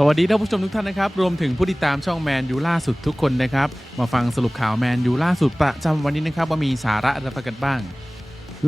สวัสดีท่านผู้ชมทุกท่านนะครับ รวมถึงผู้ติดตามช่องแมนยูล่าสุดทุกคนนะครับ มาฟังสรุปข่าวแมนยูล่าสุดประจำวันนี้นะครับ ว่ามีสาระอะไรกันบ้าง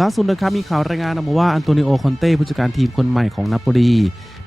ล่าสุดนะครับมีข่าวรายงานออกมาว่าอันโตนิโอคอนเต้ผู้จัดการทีมคนใหม่ของนาโปลี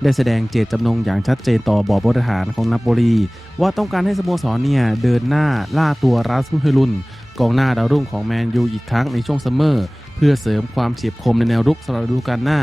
ได้แสดงเจตจำนงอย่างชัดเจนต่อบอร์ดบริหารของนาโปลีว่าต้องการให้สโมสรเนี่ยเดินหน้าล่าตัวรัสมุเฮลุนกองหน้าดาวรุ่งของแมนยูอีกครั้งในช่วงซัมเมอร์ เพื่อเสริมความเฉียบคมในแนวรุกสำหรับฤดูกาลหน้า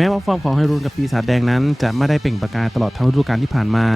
แม้ว่าฟอร์มของไฮรุนกับปีศาจแดงนั้น จะไม่ได้เปล่งประกายตลอดทั้งฤดูกาลที่ผ่านมา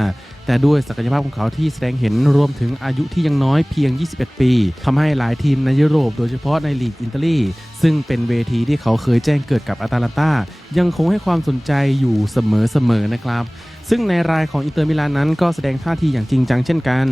แต่ด้วยศักยภาพของเขาที่แสดงเห็นรวมถึงอายุที่ยังน้อยเพียง 21 ปีทำให้หลายทีมในยุโรปโดยเฉพาะในลีกอิตาลีซึ่งเป็นเวทีที่เขาเคยแจ้งเกิดกับอาตาลันตายังคงให้ความสนใจอยู่เสมอๆนะครับ ซึ่งในรายของอินเตอร์มิลานนั้นก็แสดงท่าทีอย่างจริงจังเช่นกัน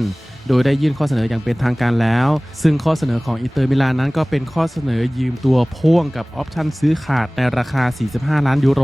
โดยได้ยื่นข้อเสนออย่างเป็นทางการแล้ว ซึ่งข้อเสนอของอินเตอร์มิลานนั้นก็เป็นข้อเสนอยืมตัวพ่วงกับออปชั่นซื้อขาดในราคา 45 ล้านยูโร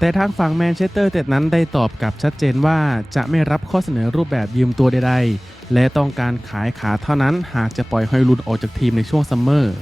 แต่ทางฝั่งแมนเชสเตอร์เต็ดนั้นได้ตอบกลับชัดเจนว่าจะไม่รับข้อเสนอรูปแบบยืมตัวใดๆ และต้องการขายขาเท่านั้นหากจะปล่อยฮอยลุนออกจากทีมในช่วงซัมเมอร์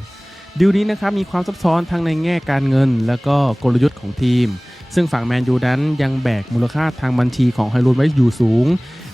ดีลนี้นะครับมีความซับซ้อนทั้งในแง่การเงิน และก็กลยุทธ์ของทีม ซึ่งฝั่งแมนยูนั้นยังแบกมูลค่าทางบัญชีของไฮรูนไว้อยู่สูง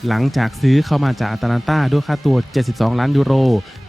หลังจากซื้อเข้ามาจากอาตาลันตาด้วยค่าตัว 72 ล้านยูโร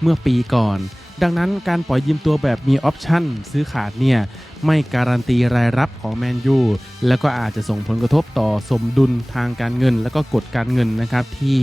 เมื่อปีก่อน ดังนั้นการปล่อยยืมตัวแบบมีออปชั่นซื้อขาดเนี่ย ไม่การันตีรายรับของแมนยูและก็อาจจะส่งผลกระทบต่อสมดุลทางการเงิน และก็กฎการเงินนะครับที่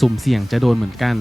สุ่มเสี่ยงจะโดนเหมือนกัน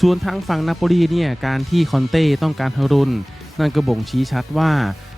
ส่วนทางฝั่งนาโปลีเนี่ยการที่คอนเต้ต้องการฮารุนนั่นก็บ่งชี้ชัดว่า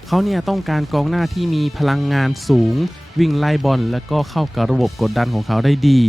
เขาเนี่ยต้องการกองหน้าที่มีพลังงานสูง วิ่งไล่บอลและก็เข้ากับระบบกดดันของเขาได้ดี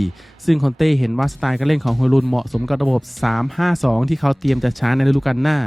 ซึ่งคอนเต้เห็นว่าสไตล์การเล่นของฮอลุนเหมาะสมกับระบบ 3-5-2 ที่เขาเตรียมจะใช้ในฤดูกาลหน้า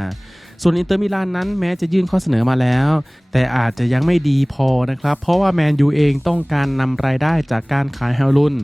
ส่วนอินเตอร์มิลานนั้นแม้จะยื่นข้อเสนอมาแล้ว แต่อาจจะยังไม่ดีพอนะครับ เพราะว่าแมนยูเองต้องการนำรายได้จากการขายฮอลุน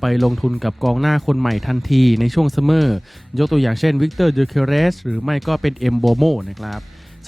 ไปลงทุนกับกองหน้าคนใหม่ทันทีในช่วงซัมเมอร์ ยกตัวอย่างเช่นวิกเตอร์เดเคเรสหรือไม่ก็เป็นเอ็มโบโมนะครับ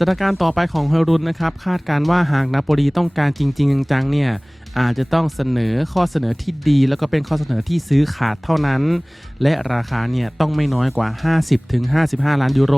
สถานการณ์ต่อไปของเฮรุนนะครับคาดการว่าหากนาโปลีต้องการจริง ๆ จังๆเนี่ยอาจจะต้องเสนอข้อเสนอที่ดี แล้วก็เป็นข้อเสนอที่ซื้อขาดเท่านั้น และราคาเนี่ยต้องไม่น้อยกว่า 50-55 ล้านยูโร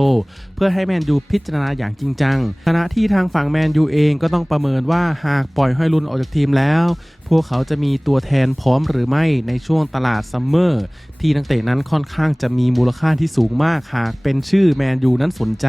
เพื่อให้แมนยูพิจารณาอย่างจริงจังขณะที่ทางฝั่งแมนยูเองก็ต้องประเมินว่าหากปล่อยให้รุนออกจากทีมแล้ว พวกเขาจะมีตัวแทนพร้อมหรือไม่ในช่วงตลาดซัมเมอร์ที่นักเตะนั้นค่อนข้างจะมีมูลค่าที่สูงมากหากเป็นชื่อแมนยูนั้นสนใจ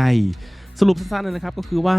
สรุปสั้นๆเลยนะครับก็คือว่า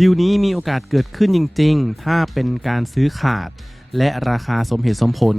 ดีลนี้มีโอกาสเกิดขึ้นจริง ๆ ถ้าเป็นการซื้อขาด และราคาสมเหตุสมผล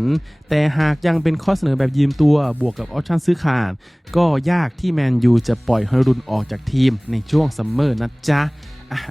แต่หากยังเป็นข้อเสนอแบบยืมตัวบวกกับออปชั่นซื้อขาด ก็ยากที่แมนยูจะปล่อยฮอรุนออกจากทีมในช่วงซัมเมอร์นะจ๊ะ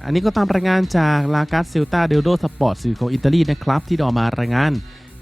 อันนี้ก็ตามรายงานจากลากาสเซลตาเดลโดสปอร์ตสื่อของอิตาลีนะครับ ที่ดอมารายงาน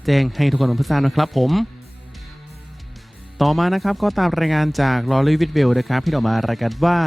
แจ้งให้ทุกคนรับทราบนะครับผมต่อมานะครับก็ตามรายงานจากลอรีวิดเวลนะครับที่ออกมารายงานว่า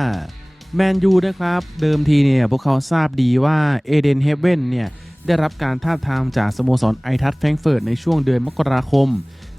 แมนยูนะครับ เดิมทีเนี่ย พวกเขาทราบดีว่าเอเดนเฮเวนเนี่ย ได้รับการท้าทามจากสโมสรไอทัสแฟรงเฟิร์ตในช่วงเดือนมกราคม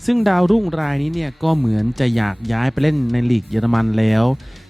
ซึ่งดาวรุ่งรายนี้เนี่ย ก็เหมือนจะอยากย้ายไปเล่นในลีกเยอรมันแล้ว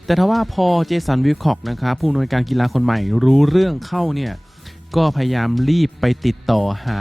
แต่ทว่าพอเจสันวิลคอกนะครับผู้อำนวยการกีฬาคนใหม่รู้เรื่องเข้าเนี่ยก็พยายามรีบไปติดต่อหา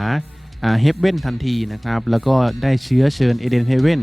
เฮเวนทันทีนะครับ แล้วก็ได้เชื้อเชิญเอเดนเฮเวน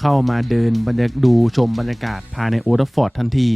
เข้ามาเดินบรรยากดูชมบรรยากาศภายในโอเดฟอร์ดทันที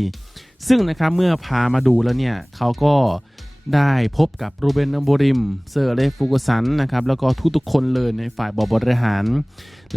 ซึ่งนะครับเมื่อพามาดูแล้วเนี่ยเขาก็ได้พบกับรูเบนอัมโบริม เซอร์เล็กฟูกสันนะครับแล้วก็ทุกๆคนเลยในฝ่ายบอร์ดบริหาร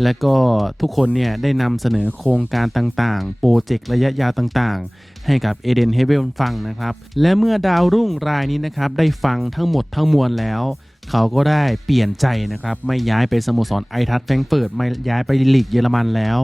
และก็ทุกคนเนี่ยได้นำเสนอโครงการต่างๆ โปรเจกต์ระยะยาวต่างๆ ให้กับเอเดนเฮเวลฟังนะครับ และเมื่อดาวรุ่งรายนี้นะครับ ได้ฟังทั้งหมดทั้งมวลแล้ว เขาก็ได้เปลี่ยนใจนะครับ ไม่ย้ายไปสโมสรไอทัสแฟงเฟิร์ตไม่ย้ายไปลีกเยอรมันแล้ว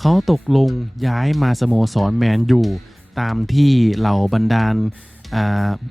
เขาตกลงย้ายมาสโมสรแมนยู ตามที่เหล่าบรรดาล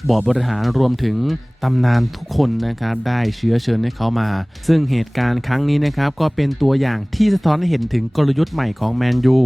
บอร์ดบริหารรวมถึงตำนานทุกคนนะครับได้เชื้อเชิญให้เขามา ซึ่งเหตุการณ์ครั้งนี้นะครับก็เป็นตัวอย่างที่สะท้อนให้เห็นถึงกลยุทธ์ใหม่ของแมนยู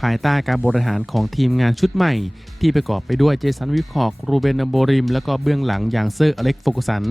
ภายใต้การบริหารของทีมงานชุดใหม่ ที่ประกอบไปด้วยเจสันวิคอกรูเบนอโบริม และก็เบื้องหลังอย่างเซอร์อเล็กโฟกุสัน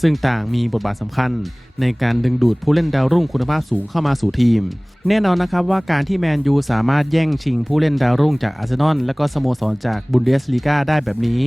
ซึ่งต่างมีบทบาทสำคัญ ในการดึงดูดผู้เล่นดาวรุ่งคุณภาพสูงเข้ามาสู่ทีม แน่นอนนะครับว่าการที่แมนยูสามารถแย่งชิงผู้เล่นดาวรุ่งจากอาร์เซนอลและก็สโมสรจากบุนเดสลีกาได้แบบนี้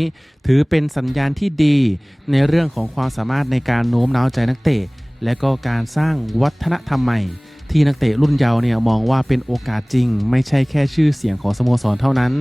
ถือเป็นสัญญาณที่ดีในเรื่องื่องของความสามารถในการโน้มน้าวใจนักเตะ และก็การสร้างวัฒนธรรมใหม่ ที่นักเตะรุ่นเยาว์เนี่ยมองว่าเป็นโอกาสจริง ไม่ใช่แค่ชื่อเสียงของสโมสรเท่านั้น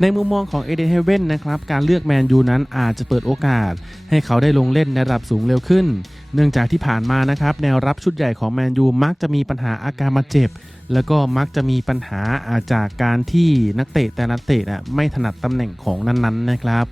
ในมุมมองของเอเดนเฮเว่นนะครับการเลือกแมนยูนั้นอาจจะเปิดโอกาส ให้เขาได้ลงเล่นในระดับสูงเร็วขึ้น เนื่องจากที่ผ่านมานะครับแนวรับชุดใหญ่ของแมนยูมักจะมีปัญหาอาการบาดเจ็บ แล้วก็มักจะมีปัญหาอาจจากการที่นักเตะแต่ละเตะนะไม่ถนัดตำแหน่งของนั้นๆนะครับ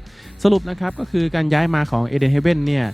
สรุปนะครับก็คือการย้ายมาของเอเดนเฮเบนเนี่ย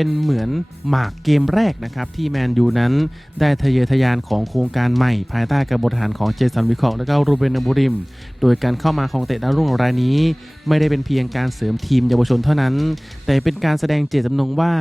เป็นเหมือนหมากเกมแรกนะครับที่แมนยูนั้นได้ทะเยอทะยานของโครงการใหม่ ภายใต้การบริหารของเจสันวิคอกและก็รูเบนอามูริม โดยการเข้ามาของเตะดาวรุ่งรายนี้ ไม่ได้เป็นเพียงการเสริมทีมเยาวชนเท่านั้น แต่เป็นการแสดงเจตจำนงว่า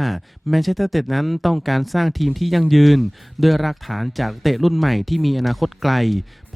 แมนเชสเตอร์เตดนั้นต้องการสร้างทีมที่ยั่งยืนโดยรากฐานจากเตะรุ่นใหม่ที่มีอนาคตไกล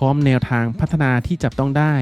ร้อมแนวทางพัฒนาที่จับต้องได้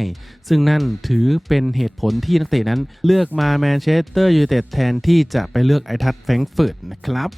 ซึ่งนั่นถือเป็นเหตุผลที่นักเตะนั้นเลือกมาแมนเชสเตอร์ยูไนเต็ดแทนที่จะไปเลือกไอทัตแฟรงก์เฟิร์ตนะครับ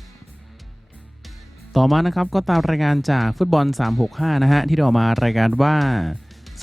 ต่อมานะครับก็ตามรายงานจากฟุตบอล 365 นะฮะที่ออกมารายงานว่า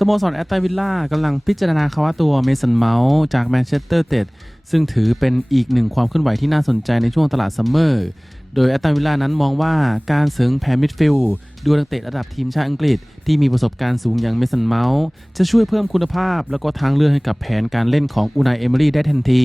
สโมสรแอตตันวิลล่ากำลังพิจารณาคว้าตัวเมสันเมาส์จากแมนเชสเตอร์เต็ดซึ่งถือเป็นอีกหนึ่งความเคลื่อนไหวที่น่าสนใจในช่วงตลาดซัมเมอร์ โดยแอตตันวิลล่านั้นมองว่าการเสริมแผนมิดฟิลด์ดูนักเตะระดับทีมชาติอังกฤษ ที่มีประสบการณ์สูงอย่างเมสันเมาส์จะช่วยเพิ่มคุณภาพ แล้วก็ทางเลือกให้กับแผนการเล่นของอูนายเอมิลี่ได้ทันที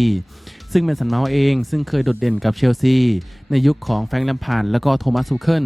ซึ่งเมสันเมาส์เองซึ่งเคยโดดเด่นกับเชลซีในยุคของแฟรงค์แลมพาร์ดแล้วก็โทมัสซูเคิล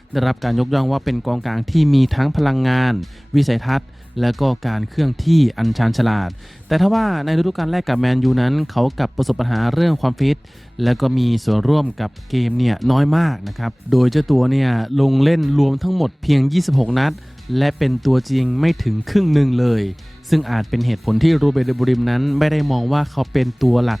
ได้รับการยกย่องว่าเป็นกองกลางที่มีทั้งพลังงาน วิสัยทัศน์ และก็การเครื่องที่อันชาญฉลาด แต่ถ้าว่าในฤดูกาลแรกกับแมนยูนั้น เขากับประสบปัญหาเรื่องความฟิต แล้วก็มีส่วนร่วมกับเกมเนี่ยน้อยมากนะครับ โดยเจ้าตัวเนี่ยลงเล่นรวมทั้งหมดเพียง 26 นัด และเป็นตัวจริงไม่ถึงครึ่งหนึ่งเลย ซึ่งอาจเป็นเหตุผลที่รูเบนเดบูริมนั้น ไม่ได้มองว่าเขาเป็นตัวหลัก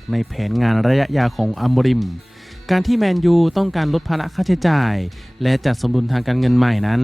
ในแผนงานระยะยาวของอัมบริม การที่แมนยูต้องการลดภาระค่าใช้จ่าย และจัดสมดุลทางการเงินใหม่นั้น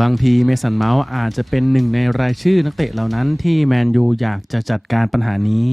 บางทีเมสันเมาส์อาจจะเป็นหนึ่งในรายชื่อนักเตะเหล่านั้นที่แมนยูอยากจะจัดการปัญหานี้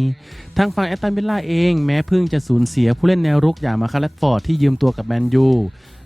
ทางฝั่งแอตตันวิลล่าเองแม้เพิ่งจะสูญเสียผู้เล่นแนวรุกอย่างมาคาเลตฟอร์ดที่ยืมตัวกับแมนยู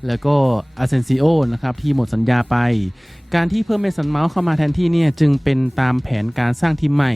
แล้วก็อาเซนซิโอนะครับที่หมดสัญญาไป การที่เพิ่มเมสันเมาส์เข้ามาแทนที่เนี่ยจึงเป็นตามแผนการสร้างทีมใหม่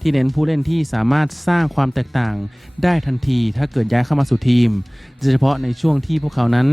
ที่เน้นผู้เล่นที่สามารถสร้างความแตกต่างได้ทันทีถ้าเกิดย้ายเข้ามาสู่ทีม โดยเฉพาะในช่วงที่พวกเขานั้น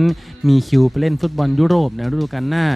มีคิวไปเล่นฟุตบอลยุโรปในฤดูกาลหน้า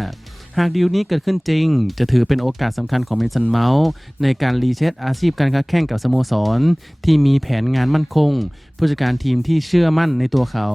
หากดีลนี้เกิดขึ้นจริง จะถือเป็นโอกาสสำคัญของเมสันเมาส์ในการรีเซ็ตอาชีพการค้าแข่งกับสโมสร ที่มีแผนงานมั่นคง ผู้จัดการทีมที่เชื่อมั่นในตัวเขา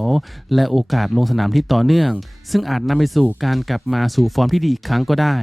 และโอกาสลงสนามที่ต่อเนื่อง ซึ่งอาจนำไปสู่การกลับมาสู่ฟอร์มที่ดีอีกครั้งก็ได้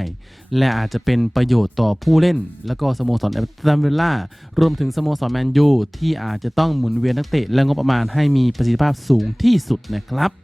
และอาจจะเป็นประโยชน์ต่อผู้เล่น และก็สโมสรแอตตันวิลล่ารวมถึงสโมสรแมนยูที่อาจจะต้องหมุนเวียนนักเตะและงบประมาณให้มีประสิทธิภาพสูงที่สุดนะครับ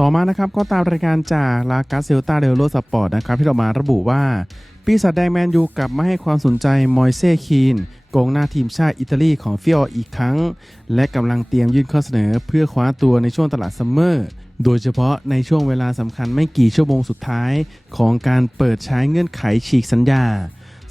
ต่อมานะครับก็ตามรายการจากลากาเซลตาเดลโลสปอร์ตนะครับที่เรามาระบุว่า ปีศาจแดงแมนยูกลับมาให้ความสนใจมอยเซ่คีนกองหน้าทีมชาติอิตาลีของฟิอออีกครั้ง และกำลังเตรียมยื่นข้อเสนอเพื่อคว้าตัวในช่วงตลาดซัมเมอร์ โดยเฉพาะในช่วงเวลาสำคัญไม่กี่ชั่วโมงสุดท้าย ของการเปิดใช้เงื่อนไขฉีกสัญญา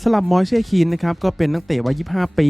สลับมอยเช่คีนนะครับก็เป็นนักเตะวัย 25 ปี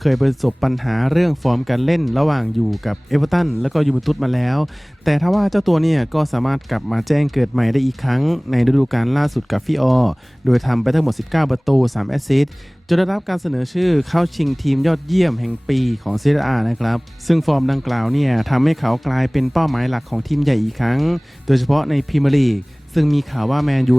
เคยประสบปัญหาเรื่องฟอร์มการเล่นระหว่างอยู่กับเอเวอร์ตันและก็ยูเวนตุสมาแล้ว แต่ถ้าว่าเจ้าตัวเนี่ยก็สามารถกลับมาแจ้งเกิดใหม่ได้อีกครั้ง ในฤดูกาลล่าสุดกับฟิออโดยทำไปทั้งหมด 19 ประตู 3 แอสซิสต์จนได้รับการเสนอชื่อเข้าชิงทีมยอดเยี่ยมแห่งปีของซีเรียนะครับ ซึ่งฟอร์มดังกล่าวเนี่ยทำให้เขากลายเป็นเป้าหมายหลักของทีมใหญ่อีกครั้ง โดยเฉพาะในพรีเมียร์ลีก ซึ่งมีข่าวว่าแมนยู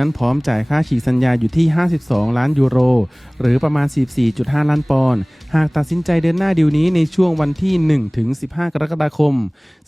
นั้นพร้อมจ่ายค่าฉีกสัญญาอยู่ที่ 52 ล้านยูโร หรือประมาณ 44.5 ล้านปอนด์ หากตัดสินใจเดินหน้าดีลนี้ในช่วงวันที่ 1 ถึง 15 กรกฎาคม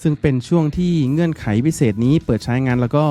ซึ่งเป็นช่วงที่เงื่อนไขพิเศษนี้เปิดใช้งานแล้วก็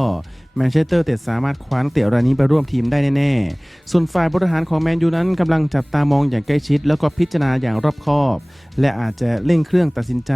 แมนเชสเตอร์เตดสามารถคว้านเตะรายนี้ไปร่วมทีมได้แน่ๆ ส่วนฝ่ายบริหารของแมนยูนั้นกำลังจับตามองอย่างใกล้ชิด แล้วก็พิจารณาอย่างรอบคอบ และอาจจะเร่งเครื่องตัดสินใจ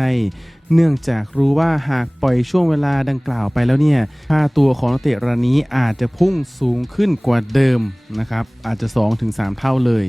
เนื่องจากรู้ว่าหากปล่อยช่วงเวลาดังกล่าวไปแล้วเนี่ยค่าตัวของนักเตะรายนี้อาจจะพุ่งสูงขึ้นกว่าเดิมนะครับอาจจะ 2-3 เท่าเลย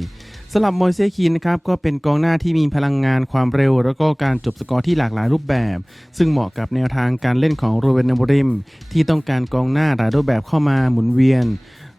สำหรับมอยเซคีนนะครับก็เป็นกองหน้าที่มีพลังงานความเร็ว แล้วก็การจบสกอร์ที่หลากหลายรูปแบบ ซึ่งเหมาะกับแนวทางการเล่นของโรเบนนบริม ที่ต้องการกองหน้าหลายรูปแบบเข้ามาหมุนเวียน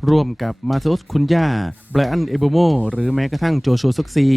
ร่วมกับมาโตสคุนยาไบรอันเอโบโมหรือแม้กระทั่งโจโชซุกซี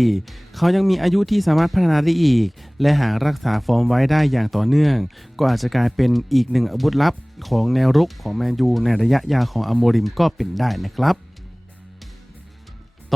เขายังมีอายุที่สามารถพัฒนาได้อีก และหากรักษาฟอร์มไว้ได้อย่างต่อเนื่อง ก็อาจจะกลายเป็นอีกหนึ่งอาวุธลับของแนวรุกของแมนยูในระยะยาวของอโมริมก็เป็นได้นะครับ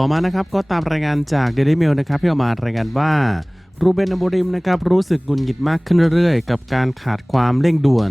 ต่อมานะครับก็ตามรายงานจาก Daily Mail นะครับที่ออกมารายงานว่ารูเบนอโมริมนะครับรู้สึกกุนหงิดมากขึ้นเรื่อยๆ กับการขาดความเร่งด่วน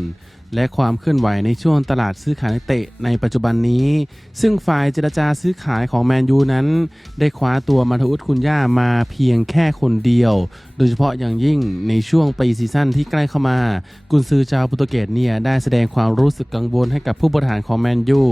และความเคลื่อนไหวในช่วงตลาดซื้อขายนักเตะในปัจจุบันนี้ ซึ่งฝ่ายเจรจาซื้อขายของแมนยูนั้น ได้คว้าตัวมาทอุสคุณย่ามาเพียงแค่คนเดียว โดยเฉพาะอย่างยิ่งในช่วงปีซีซั่นที่ใกล้เข้ามา กุนซือชาวโปรตุเกสเนี่ยได้แสดงความรู้สึกกังวลให้กับผู้บริหารของแมนยู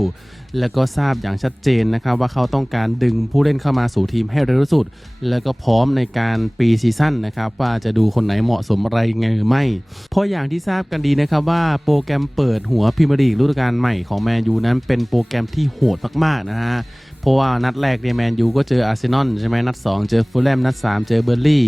และก็ทราบอย่างชัดเจนนะครับว่าเขาต้องการดึงผู้เล่นเข้ามาสู่ทีมให้เร็วที่สุด แล้วก็พร้อมในการปีซีซั่นนะครับว่าจะดูคนไหนเหมาะสมอะไรไงหรือไม่ เพราะอย่างที่ทราบกันดีนะครับว่าโปรแกรมเปิดหัวพรีเมียร์ลีกฤดูกาลใหม่ของแมนยูนั้นเป็นโปรแกรมที่โหดมากๆนะฮะ เพราะว่านัดแรกเนี่ยแมนยูก็เจออาร์เซนอลใช่ไหมนัด 2 เจอฟูลแลมนัด 3 เจอเบอร์ลี่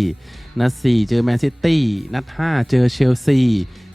นัด 4 เจอแมนซิตี้นัด 5 เจอเชลซี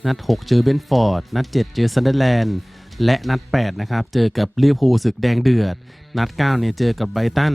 นัด 6 เจอเบนฟอร์ดนัด 7 เจอซันเดอร์แลนด์และนัด 8 นะครับ เจอกับลิเวอร์พูลศึกแดงเดือด นัด 9 เนี่ยเจอกับไบรตัน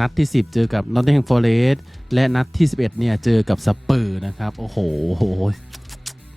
นัดที่ 10 เจอกับนอตติงแฮมฟอเรสและนัดที่ 11 เนี่ยเจอกับสเปอร์นะครับ โอ้โห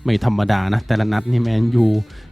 ไม่ธรรมดานะ แต่ละนัดนี่แมนยู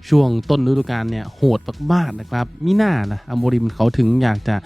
ช่วงต้นฤดูกาลเนี่ยโหดมากๆนะครับมิน่านะอโมริมเขาถึงอยากจะ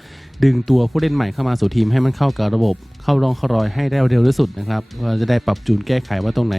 ดึงตัวผู้เล่นใหม่เข้ามาสู่ทีมให้มันเข้ากับระบบ เข้ารองเข้ารอยให้ได้เร็วที่สุดนะครับว่าจะได้ปรับจูนแก้ไขว่าตรงไหน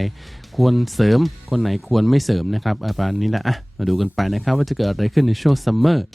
ควรเสริมคนไหนควรไม่เสริมนะครับอาประมาณนี้แหละอะมาดูกันไปนะครับว่าจะเกิดอะไรขึ้นในช่วงซัมเมอร์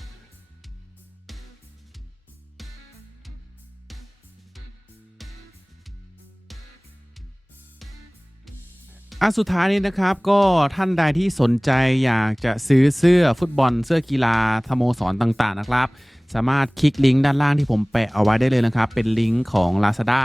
อันสุดท้ายนี้นะครับก็ท่านใดที่สนใจอยากจะซื้อเสื้อฟุตบอลเสื้อกีฬาสโมสรต่างๆนะครับ สามารถคลิกลิงก์ด้านล่างที่ผมแปะเอาไว้ได้เลยนะครับ เป็นลิงก์ของ Lazada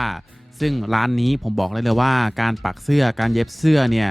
ซึ่งร้านนี้ผมบอกเลยเลยว่าการปักเสื้อการเย็บเสื้อเนี่ย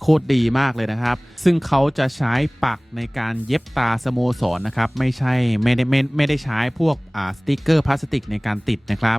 โคตรดีมากเลยนะครับ ซึ่งเขาจะใช้ปักในการเย็บตาสโมสรนะครับ ไม่ใช่ไม่ได้ไม่ไม่ได้ใช้พวกอ่าสติกเกอร์พลาสติกในการติดนะครับ